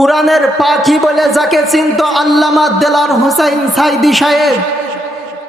কোরআনের পাখি বলে যাকে চিনত আল্লামা দেলার হুসাইন সাইদি সাহেব,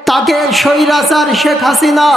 তাকে স্বৈরাচার শেখ হাসিনা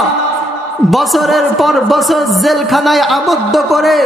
বছরের পর বছর জেলখানায় আবদ্ধ করে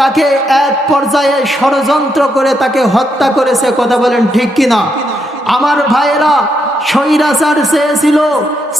তাকে এক পর্যায়ে ষড়যন্ত্র করে তাকে হত্যা করেছে। কথা বলেন ঠিক কিনা? আমার ভাইয়েরা, স্বৈরাচার চেয়েছিল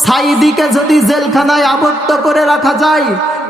সাইদিকে যদি জেলখানায় আবদ্ধ করে রাখা যায়,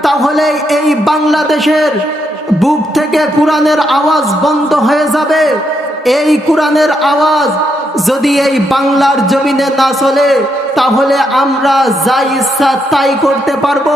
তাহলে এই বাংলাদেশের বুক থেকে কোরআনের আওয়াজ বন্ধ হয়ে যাবে। এই কোরআনের আওয়াজ যদি এই বাংলার জমিনে না চলে, তাহলে আমরা যা ইচ্ছা তাই করতে পারব।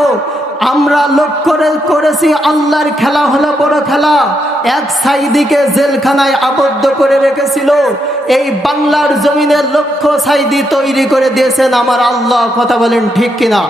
আমরা লক্ষ্য করেছি, আল্লাহর খেলা হলো বড় খেলা। এক সাইদিকে জেলখানায় আবদ্ধ করে রেখেছিল। এই বাংলার জমিনে লক্ষ্য সাইদি তৈরি করে দিয়েছেন। আমার আল্লাহ কথা বলেন ঠিক কিনা?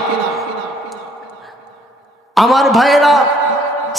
আমার ভাইয়েরা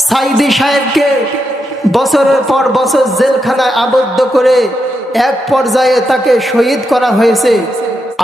সাইদি সাহেবকে বছরের পর বছর জেলখানায় আবদ্ধ করে এক পর্যায়ে তাকে শহীদ করা হয়েছে।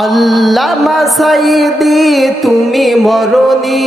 আল্লামা সাইদি, তুমি মরণি,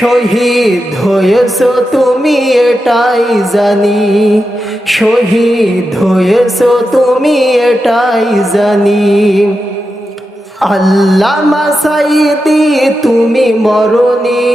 শহীদ হয়েছ তুমি এটাই জানি। শহীদ হয়েছ তুমি এটাই জানি। আল্লামা সাইদি, তুমি মরণি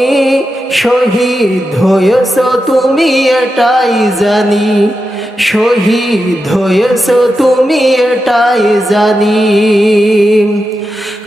শহীদ হয়েছ তুমি এটাই জানি। শহীদ হয়েছ তুমি এটাই জানি।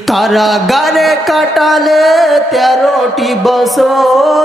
কারাগারে কাটালে তেরোটি বছর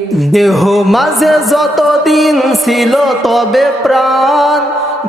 দেহ মাঝে যতদিন ছিল তবে প্রাণ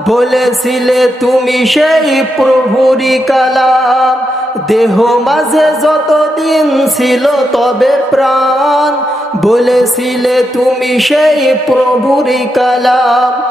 বলেছিলে তুমি সেই প্রভুরি কালাম। দেহ মাঝে যতদিন ছিল তবে প্রাণ। বলেছিলে তুমি সেই প্রভুরি কালাম।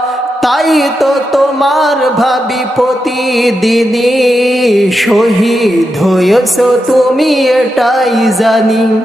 তাই তো তোমার ভাবি প্রতিদিনই শহীদ হয়েছ, তুমি এটাই জানি।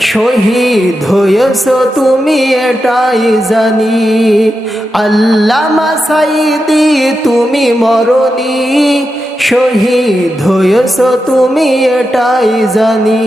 শহীদ হয়েছ, তুমি এটাই জানি। আল্লামা সাইদি, তুমি মরণি। শহীদ হয়েছ তুমি এটাই জানি।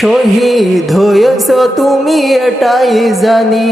শহীদ হয়েছ তুমি এটাই জানি।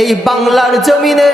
এই বাংলার জমিনে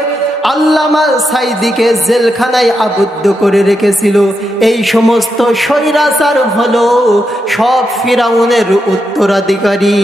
আল্লামা সাইদিকে জেলখানায় আবদ্ধ করে রেখেছিল। এই সমস্ত স্বৈরাচার হলো সব ফিরাউনের উত্তরাধিকারী।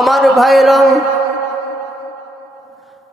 আমার ভাইরাম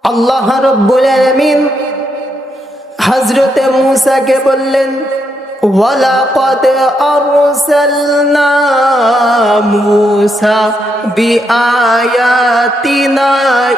আল্লাহ রব্বুল আলামিন হজরতে মুসাকে বললেন ولقد أرسلنا موسى بآياتنا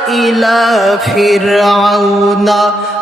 إلى فرعون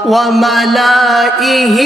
وملائه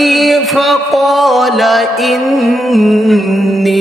فقال إني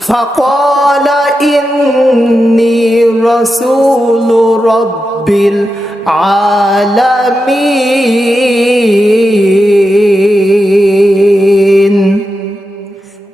فقال إني رسول رب العالمين আলামিন।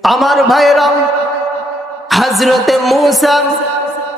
আমার ভাইরাম হজরতে মুসা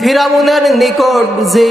ফিরাউনের নিকট যে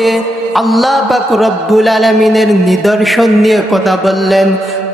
আল্লাহ পাক রব্বুল আলমিনের নিদর্শন নিয়ে কথা বললেন,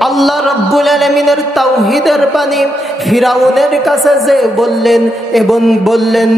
আল্লাহ রব্বুল আলমিনের তাওহিদের পানি ফিরাউনের কাছে যে বললেন, এবং বললেন,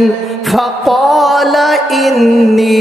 ফকলা ইন্নি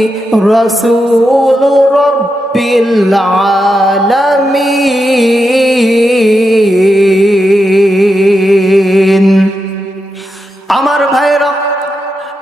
রসুল রব العالمين আমার ভাইরা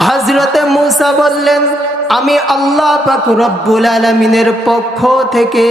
হজরতে মুসা বললেন আমি আল্লাহ পাক রব্বুল আলমিনের পক্ষ থেকে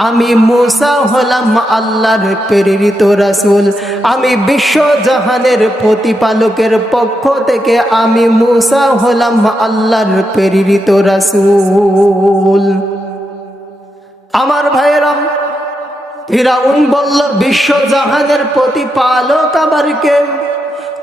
আমি মুসা হলাম আল্লাহর প্রেরিত রাসুল আমি বিশ্ব জাহানের প্রতিপালকের পক্ষ থেকে আমি মুসা হলাম আল্লাহর প্রেরিত রাসুল আমার ভাইয়েরাম ফিরাউন বলল বিশ্ব জাহানের প্রতিপালক আবার কে?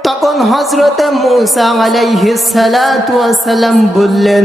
তখন হজরতে মুসা আলাইহিসালাম বললেন,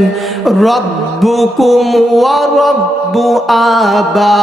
রব্বুকুম ওয়া রব্বু আবা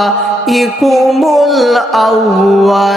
আউয়ালিন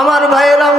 আমার ভাইরাম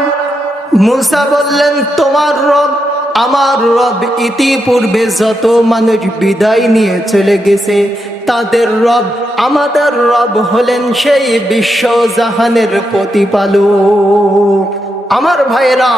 মুসা বললেন, তোমার রব আমার রব ইতিপূর্বে যত মানুষ বিদায় নিয়ে চলে গেছে, তাদের রব, আমাদের রব হলেন সেই বিশ্ব জাহানের প্রতিপালক। আমার ভাইরা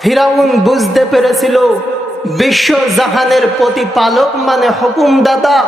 ফিরাউন বুঝতে পেরেছিল, বিশ্ব জাহানের প্রতিপালক মানে হুকুমদাতা,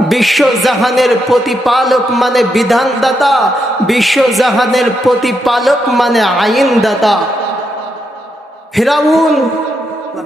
বিশ্ব জাহানের প্রতিপালক মানে বিধানদাতা, বিশ্ব জাহানের প্রতিপালক মানে আইনদাতা। ফিরাউন,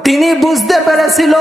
তিনি বুঝতে পেরেছিল,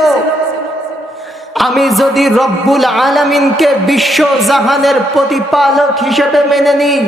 আমি যদি রব্বুল আলমিনকে বিশ্ব জাহানের প্রতিপালক হিসেবে মেনে নিই,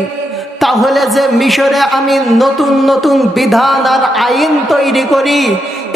তাহলে যে মিশরে আমি নতুন নতুন বিধান আর আইন তৈরি করি,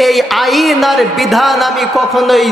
এই আইন আর বিধান আমি কখনোই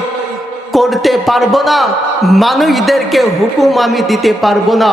করতে পারব না, মানুষদেরকে হুকুম আমি দিতে পারব না।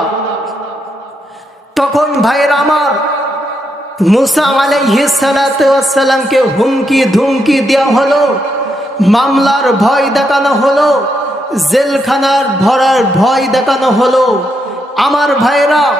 তখন ভাইয়ের আমার মুসা আলাইহিসালামকে হুমকি ধুমকি দেওয়া হলো, মামলার ভয় দেখানো হলো, জেলখানার ভরার ভয় দেখানো হলো। আমার ভাইরা,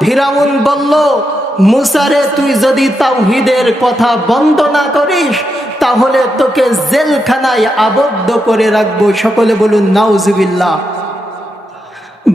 ফিরাউন বলল মুসারে তুই যদি তাওহিদের কথা বন্ধ না করিস, তাহলে তোকে জেলখানায় আবদ্ধ করে রাখব। সকলে বলুন, নাউজুবিল্লাহ।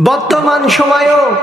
বর্তমান সময়েও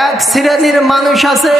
এক শ্রেণির মানুষ আছে।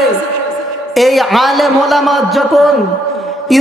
এই আলে মোলামা যখন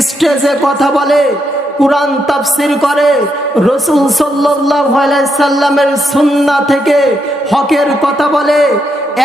স্টেজে কথা বলে, কোরআন তাফসির করে, রসুল সাল্লামের সুন্না থেকে হকের কথা বলে,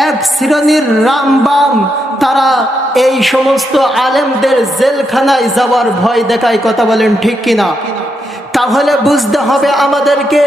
এক শ্রেণির রামবাম তারা এই সমস্ত আলেমদের জেলখানায় যাওয়ার ভয় দেখায় কথা বলেন ঠিক কিনা? তাহলে বুঝতে হবে আমাদেরকে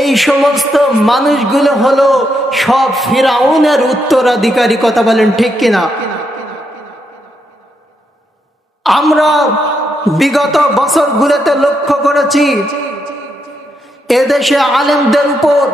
এই সমস্ত মানুষগুলো হলো সব ফিরাউনের উত্তরাধিকারী, কথা বলেন ঠিক কিনা? আমরা বিগত বছরগুলোতে লক্ষ্য করেছি, এদেশে আলেমদের উপর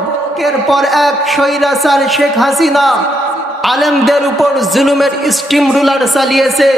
এর পর এক স্বৈরাচার শেখ হাসিনা আলেমদের উপর জুলুমের স্টিম রুলার চালিয়েছে।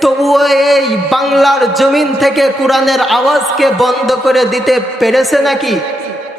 তবুও এই বাংলার জমিন থেকে কোরআনের আওয়াজকে বন্ধ করে দিতে পেরেছে নাকি?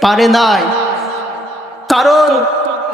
পারে নাই। কারণ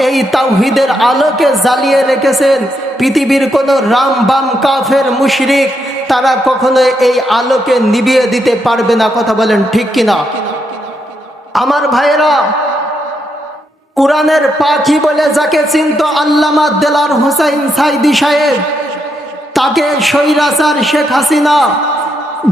এই তাওহিদের আলোকে জ্বালিয়ে রেখেছেন পৃথিবীর কোনো রাম বাম কাফের মুশরিক। তারা কখনো এই আলোকে নিবিয়ে দিতে পারবে না। কথা বলেন ঠিক কিনা? আমার ভাইয়েরা, কোরআনের পাখি বলে যাকে চিনত আল্লামা দেলার হুসাইন সাইদি সাহেব, তাকে স্বৈরাচার শেখ হাসিনা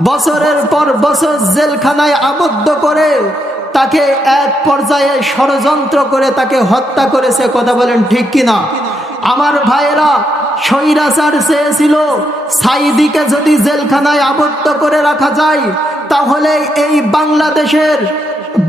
বছরের পর বছর জেলখানায় আবদ্ধ করে তাকে এক পর্যায়ে ষড়যন্ত্র করে তাকে হত্যা করেছে। কথা বলেন ঠিক কিনা? আমার ভাইয়েরা, স্বৈরাচার চেয়েছিল সাইদিকে যদি জেলখানায় আবদ্ধ করে রাখা যায়, তাহলে এই বাংলাদেশের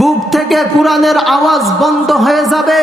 বুক থেকে কোরআনের আওয়াজ বন্ধ হয়ে যাবে।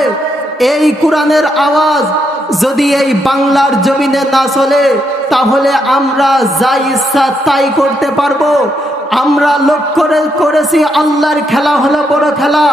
এই কোরআনের আওয়াজ যদি এই বাংলার জমিনে না চলে, তাহলে আমরা যা ইচ্ছা তাই করতে পারব। আমরা লক্ষ্য করেছি, আল্লাহর খেলা হলো বড় খেলা।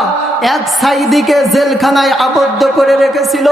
এক সাইদিকে জেলখানায় আবদ্ধ করে রেখেছিল।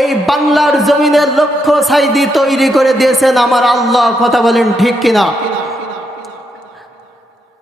এই বাংলার জমিনের লক্ষ্য সাইদি তৈরি করে দিয়েছেন। আমার আল্লাহ কথা বলেন ঠিক কিনা?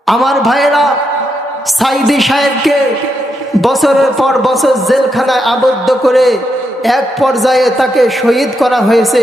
আমার ভাইয়েরা, সাইদি সাহেবকে বছরের পর বছর জেলখানায় আবদ্ধ করে এক পর্যায়ে তাকে শহীদ করা হয়েছে।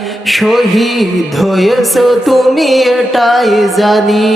শহীদ হয়েছ তুমি এটাই জানি।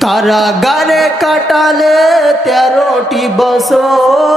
কারাগারে কাটালে তেরোটি বছর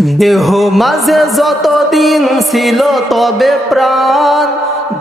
দেহ মাঝে যতদিন ছিল তবে প্রাণ।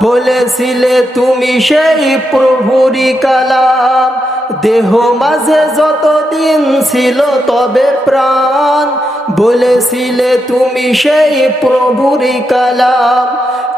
বলেছিলে তুমি সেই প্রভুরি কালাম। দেহ মাঝে যতদিন ছিল তবে প্রাণ। বলেছিলে তুমি সেই প্রভুরি কালাম।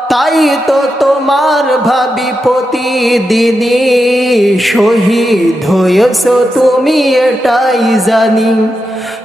তাই তো তোমার ভাবি প্রতিদিনই শহীদ হয়েছ, তুমি এটাই জানি।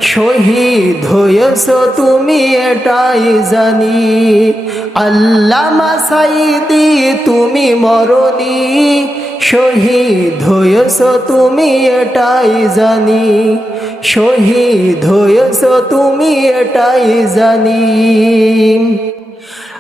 শহীদ হয়েছ তুমি এটাই জানি। আল্লামা সাইদি, তুমি মরণি। শহীদ হয়েছ তুমি এটাই জানি। শহীদ হয়েছ তুমি এটাই জানি।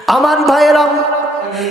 আমার ভাইরাম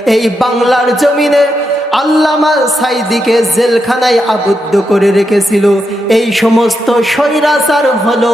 এই বাংলার জমিনে আল্লামা সাইদিকে জেলখানায় আবদ্ধ করে রেখেছিল। এই সমস্ত স্বৈরাচার হলো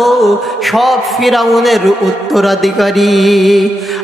সব ফিরাউনের উত্তরাধিকারী।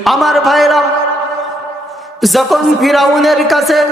আমার ভাইরাম যখন ফিরাউনের কাছে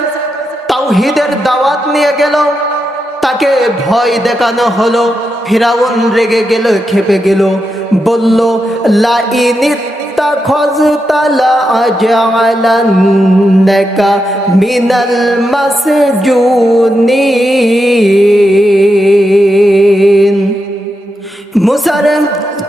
তাওহিদের দাওয়াত নিয়ে গেল, তাকে ভয় দেখানো হলো। ফিরাউন রেগে গেল, খেপে গেল। বলল লাইনিত اتخذت لأجعلنك من المسجونين মুসারে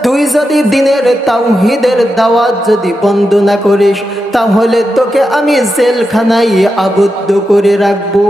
তুই যদি দিনের তাওহিদের দাওয়াত যদি বন্ধ না করিস তাহলে তোকে আমি জেলখানায় আবদ্ধ করে রাখবো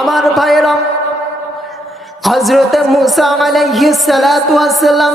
আমার ভাইরা হজরতে মুসা আলাইহিস সালাতু ওয়াস সালাম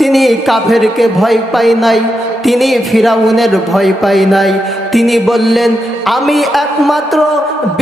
তিনি কাফেরকে ভয় পাই নাই, তিনি ফিরাউনের ভয় পাই নাই। তিনি বললেন, আমি একমাত্র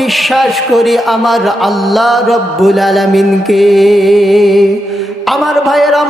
বিশ্বাস করি আমার আল্লাহ রব্বুল আলমিনকে। আমার ভাইয়েরাম,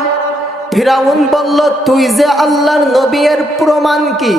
ফিরাউন বলল, তুই যে আল্লাহর নবীর প্রমাণ কি?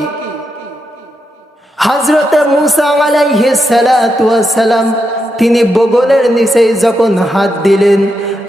হজরতে মুসা সালাতু ওয়াস সালাম, তিনি বগলের নিচে যখন হাত দিলেন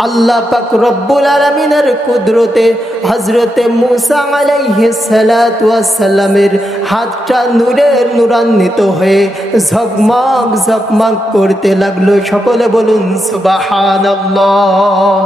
আল্লাহ পাক রব্বুল আলমিনের কুদরতে হজরতে মুসা আলাইহিস সালাতু ওয়াস সালামের হাতটা নূরের নূরান্বিত হয়ে ঝকমক ঝকমক করতে লাগল। সকলে বলুন, সুবহানাল্লাহ।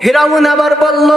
ফিরাউন আবার বলল,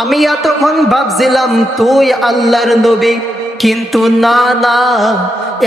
আমি এতক্ষণ ভাবছিলাম তুই আল্লাহর নবী। কিন্তু না না,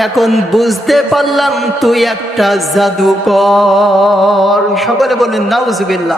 এখন বুঝতে পারলাম তুই একটা জাদুকর। সকলে বলেন নাউজবিল্লা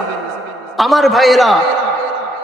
আমার ভাইরা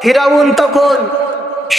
ফিরাউন তখন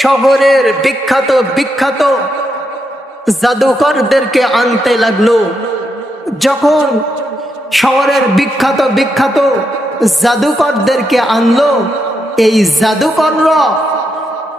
শহরের বিখ্যাত বিখ্যাত জাদুকরদেরকে আনতে লাগল। যখন শহরের বিখ্যাত বিখ্যাত জাদুকরদেরকে আনলো, এই জাদুকররা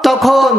তখন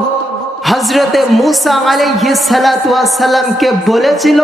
হজরতে মুসা আলাইসালামকে বলেছিল,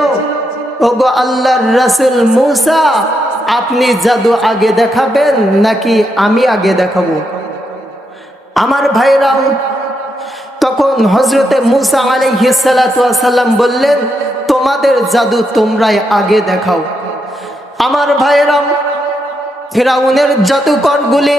ওগো আল্লাহর রসুল মুসা, আপনি জাদু আগে দেখাবেন নাকি আমি আগে দেখাবো? আমার ভাইরাম তখন হজরতে মুসা আলাইসালাম বললেন, তোমাদের জাদু তোমরাই আগে দেখাও। আমার ভাইরাম ফেরাউনের জাদুকরগুলি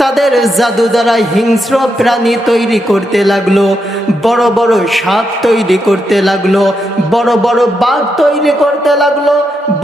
তাদের জাদু দ্বারা হিংস্র প্রাণী তৈরি করতে লাগল, বড় বড় সাপ তৈরি করতে লাগল, বড় বড় বাঘ তৈরি করতে লাগল,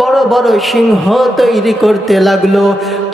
বড় বড় সিংহ তৈরি করতে লাগল।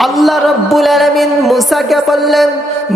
আল্লাহ রব্বুল আলমিন মুসাকে বললেন,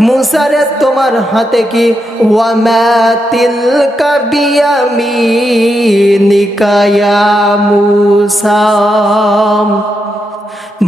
মুসারে, তোমার হাতে কি? ওয়ামাতিল কাবিয়ামি নিকায়া মুসা।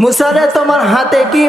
মুসারে, তোমার হাতে কি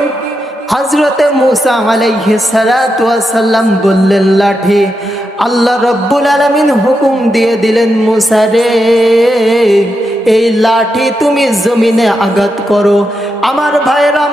হজরতে মুসা আলাইসালাম বললেন, লাঠি, আল্লাহ রব্বুল আলমিন হুকুম দিয়ে দিলেন মুসারে এই লাঠি তুমি জমিনে আঘাত করো। আমার ভাইরাম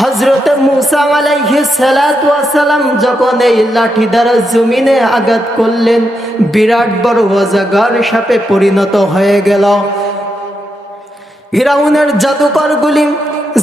হজরতে মুসা আলাইসালাম যখন এই লাঠি দ্বারা জমিনে আঘাত করলেন, বিরাট বড় অজাগার সাপে পরিণত হয়ে গেল। হিরাউনের জাদুকর জাদুকরগুলি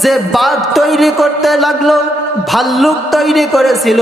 যে বাঘ তৈরি করতে লাগল, ভাল্লুক তৈরি করেছিল,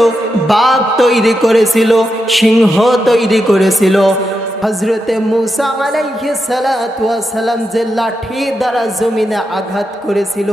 বাঘ তৈরি করেছিল, সিংহ তৈরি করেছিল। হজরতে মুসা আলাইহি সালাম যে লাঠি দ্বারা জমিনে আঘাত করেছিল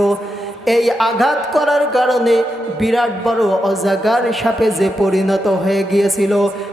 এই আঘাত করার কারণে বিরাট বড় অজাগার সাপে যে পরিণত হয়ে গিয়েছিল,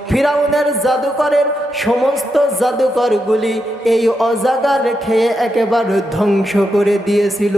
ফিরাউনের জাদুকরের সমস্ত জাদুকরগুলি এই অজাগার খেয়ে একেবারে ধ্বংস করে দিয়েছিল।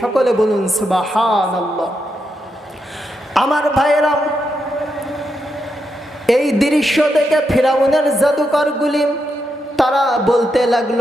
সকলে বলুন সুবাহান আল্লাহ আমার ভাইয়েরাম এই দৃশ্য দেখে ফিরাউনের জাদুকরগুলি তারা বলতে লাগল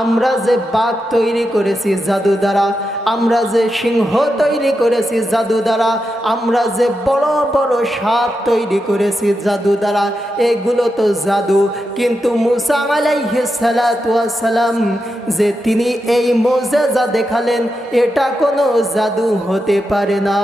আমরা যে বাঘ তৈরি করেছি জাদু দ্বারা, আমরা যে সিংহ তৈরি করেছি জাদু দ্বারা, আমরা যে বড় বড় সাপ তৈরি করেছি জাদু দ্বারা, এগুলো তো জাদু। কিন্তু মুসা আলাইসালাম যে তিনি এই মোজেজা দেখালেন, এটা কোনো জাদু হতে পারে না।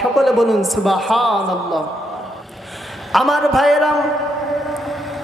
সকলে বলুন সুবাহান আমার ভাইয়েরাম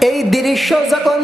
এই দৃশ্য যখন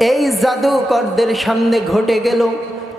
এই জাদুকরদের সামনে ঘটে গেল।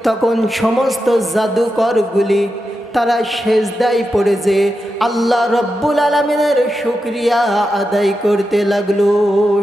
তখন সমস্ত জাদুকরগুলি তারা সেজদাই পড়ে যে আল্লাহ রব্বুল আলমিনের শুক্রিয়া আদায় করতে লাগল।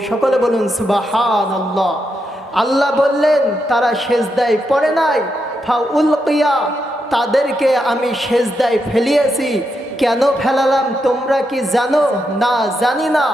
সকলে বলুন সুবাহান আল্লাহ আল্লাহ বললেন, তারা সেজদায় পড়ে নাই। ফা উলকিয়া তাদেরকে আমি সেজদায় ফেলিয়েছি। কেন ফেলালাম তোমরা কি জানো? না জানি না।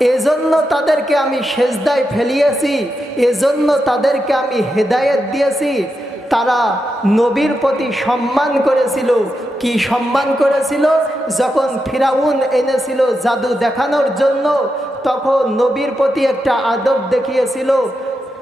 এজন্য তাদেরকে আমি সেজদায় ফেলিয়েছি, এজন্য তাদেরকে আমি হেদায়েত দিয়েছি। তারা নবীর প্রতি সম্মান করেছিল। কি সম্মান করেছিল? যখন ফিরাউন এনেছিল জাদু দেখানোর জন্য, তখন নবীর প্রতি একটা আদব দেখিয়েছিল,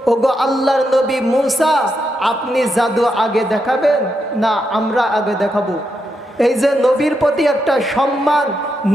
ওগো আল্লাহর নবী মুসা, আপনি জাদু আগে দেখাবেন না আমরা আগে দেখাবো? এই যে নবীর প্রতি একটা সম্মান,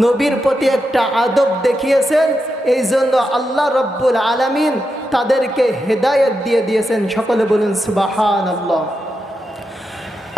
নবীর প্রতি একটা আদব দেখিয়েছেন, এই জন্য আল্লাহ রব্বুল আলমিন তাদেরকে হেদায়ত দিয়ে দিয়েছেন। সকলে বলুন সুবাহান আল্লাহ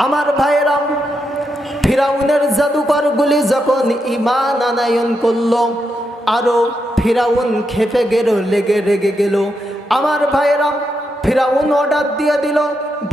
আমার ভাইয়েরাম ফিরাউনের জাদুকরগুলি যখন ইমান আনায়ন করল আরও ফিরাউন খেপে গেল, লেগে রেগে গেল। আমার ভাইয়েরাম ফিরাউন অর্ডার দিয়ে দিল,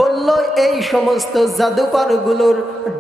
বলল, এই সমস্ত জাদুকরগুলোর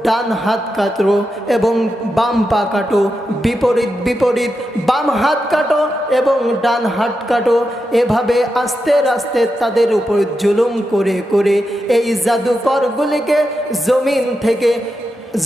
ডান হাত কাটো এবং বাম পা কাটো, বিপরীত বিপরীত, বাম হাত কাটো এবং ডান হাত কাটো। এভাবে আস্তে আস্তে তাদের উপর জুলুম করে করে এই জাদুকরগুলিকে জমিন থেকে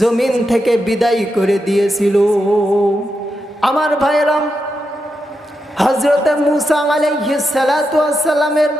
জমিন থেকে বিদায় করে দিয়েছিল। আমার ভাইরাম হজরত মুসা আলাইহিস সালামের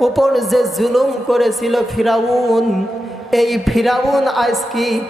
উপর যে জুলুম করেছিল ফিরাউন, এই ফিরাউন আজ কি?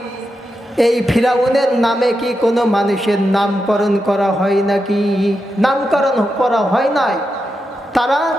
এই ফিরাউনের নামে কি কোনো মানুষের নামকরণ করা হয় নাকি? নামকরণ করা হয় নাই। তারা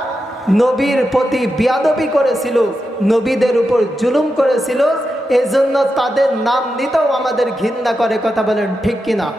নবীর প্রতি বিয়াদবি করেছিল, নবীদের উপর জুলুম করেছিল, এজন্য তাদের নাম নিতেও আমাদের ঘৃণা করে, কথা বলেন ঠিক কিনা?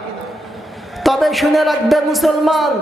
তবে শুনে রাখবে মুসলমান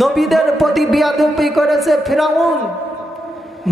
নবীদের প্রতি বিয়াদুপি করেছে ফিরাউন।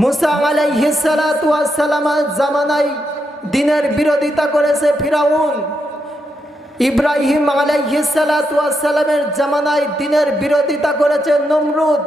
মুসা আলাইহিসালামের জামানায় দিনের বিরোধিতা করেছে ফিরাউন। ইব্রাহিম আলাইহিসালামের জামানায় দিনের বিরোধিতা করেছে নমরুদ।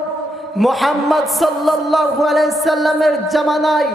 মোহাম্মদ সাল্লামের জামানায়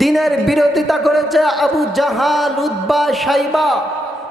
দিনের বিরোধিতা করেছে আবু জাহাল উদ্বা সাইবা।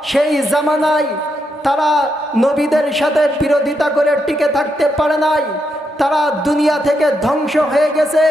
সেই জামানায় তারা নবীদের সাথে বিরোধিতা করে টিকে থাকতে পারে নাই। তারা দুনিয়া থেকে ধ্বংস হয়ে গেছে।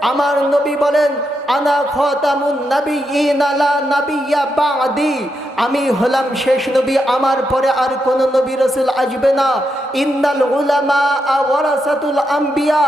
আমার নবী বলেন, আনা খতামুন নবী ইনালা নাবিয়া বাদি। আমি হলাম শেষ নবী, আমার পরে আর কোন নবী রসুল আসবে না। ইন্নাল উলামা ওয়ারাসাতুল আম্বিয়া।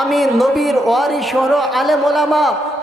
আমি নবীর ওয়ারিস হল আলেম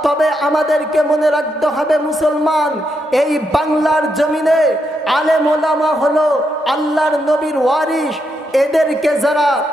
তবে আমাদেরকে মনে রাখতে হবে মুসলমান, এই বাংলার জমিনে আলেমোলামা হলো আল্লাহর নবীর ওয়ারিস এদেরকে যারা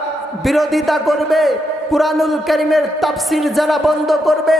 বিরোধিতা করবে কুরআনুল করিমের তাফসির যারা বন্ধ করবে,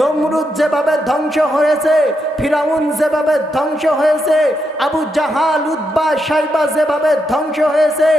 নমরুদ যেভাবে ধ্বংস হয়েছে, ফিরাউন যেভাবে ধ্বংস হয়েছে, আবু জাহাল উদ্বা সাইবা যেভাবে ধ্বংস হয়েছে,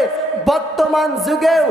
বর্তমান যুগেও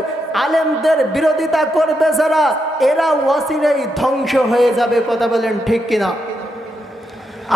আলেমদের বিরোধিতা করবে যারা, এরা ওয়াসিরেই ধ্বংস হয়ে যাবে, কথা বলেন ঠিক কিনা?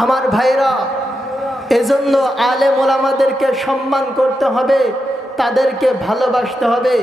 আমার ভাইরা এজন্য আলেম ওলামাদেরকে সম্মান করতে হবে। তাদেরকে ভালোবাসতে হবে।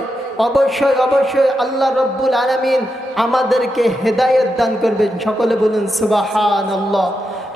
অবশ্যই অবশ্যই আল্লাহ রব্বুল আলমিন আমাদেরকে হেদায়ত দান করবেন। সকলে বলুন সুবাহান আল্লাহ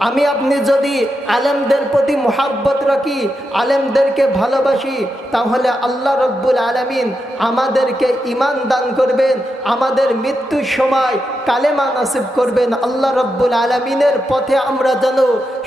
আমি আপনি যদি আলেমদের প্রতি মোহাব্বত রাখি, আলেমদেরকে ভালোবাসি, তাহলে আল্লাহ রব্বুল আলমিন আমাদেরকে ইমান দান করবেন, আমাদের মৃত্যুর সময় কালেমা নাসিব করবেন। আল্লাহ রব্বুল আলমিনের পথে আমরা যেন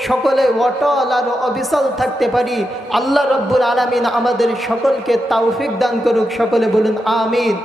সকলে অটল আর অবিচল থাকতে পারি। আল্লাহ রব্বুল আলমিন আমাদের সকলকে তাওফিক দান করুক, সকলে বলুন আমিন।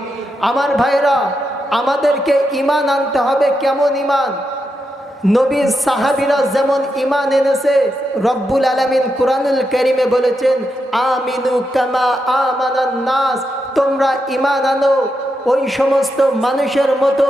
আমার ভাইরা আমাদেরকে ইমান আনতে হবে কেমন ইমান নবীর সাহাবিরা যেমন ইমান এনেছে, রব্বুল আলমিন কোরআনুল করিমে বলেছেন, আমিনু কামা আমানান নাস তোমরা ইমান আনো ওই সমস্ত মানুষের মতো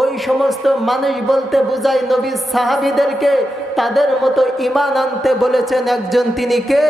ওই সমস্ত মানুষ বলতে বোঝায় নবীর সাহাবিদেরকে তাদের মতো ইমান আনতে বলেছেন একজন তিনি কে?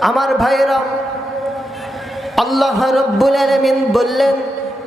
আমার ভাইয়েরা, আল্লাহ রব্বুল আলমিন বললেন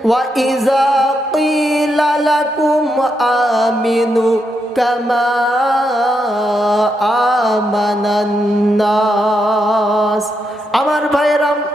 وَإِذَا قِيلَ لَكُمْ آمِنُوا كَمَا آمَنَ النَّاسِ আমার ভাইয়েরাম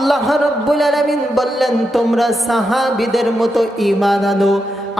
আল্লাহ রব্বুল আলমিন বললেন, তোমরা সাহাবিদের মতো ইমান আনো।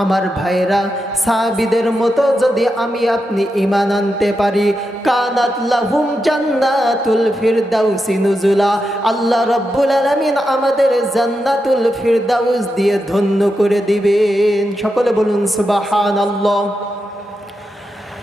আমার ভাইরা, সাহাবিদের মতো যদি আমি আপনি ইমান আনতে পারি, কানাত লাহুম জান্নাতুল ফিরদাউসি নুজুলা। আল্লাহ রব্বুল আলামিন আমাদের জান্নাতুল ফিরদাউস দিয়ে ধন্য করে দিবেন। সকলে বলুন সুবাহান সুবহানাল্লাহ।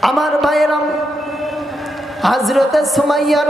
আমার ভাইরাম হাজরতে সুমাইয়া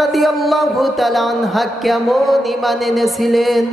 কেমন এনেছিলেন?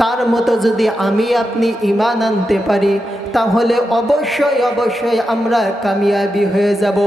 তার মতো যদি আমি আপনি ইমান আনতে পারি, তাহলে অবশ্যই অবশ্যই আমরা কামিয়াবি হয়ে যাব।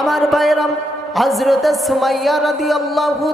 আমার বাইরাম হজরত সুমাইয়া রাদি আল্লাহু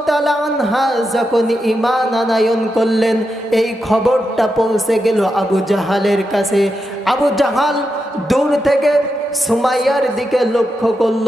যখন ইমান আনায়ন করলেন, এই খবরটা পৌঁছে গেল আবু জাহালের কাছে। আবু জাহাল দূর থেকে সুমাইয়ার দিকে লক্ষ্য করল,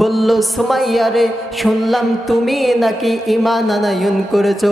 বলল, সুমাইয়ারে, শুনলাম তুমি নাকি ইমান আনায়ন করেছ।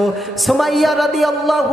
সুমাইয়া রাদি আল্লাহ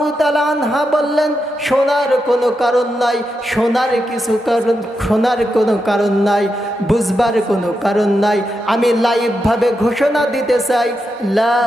আনহা বললেন, শোনার কোনো কারণ নাই, শোনার কিছু কারণ, শোনার কোনো কারণ নাই, বুঝবার কোনো কারণ নাই। আমি লাইভভাবে ঘোষণা দিতে চাই, লা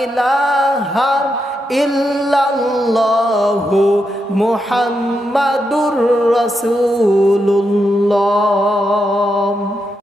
ইলাহা ইল্লাল্লাহু মুহাম্মাদুর রাসূলুল্লাহ। Allah.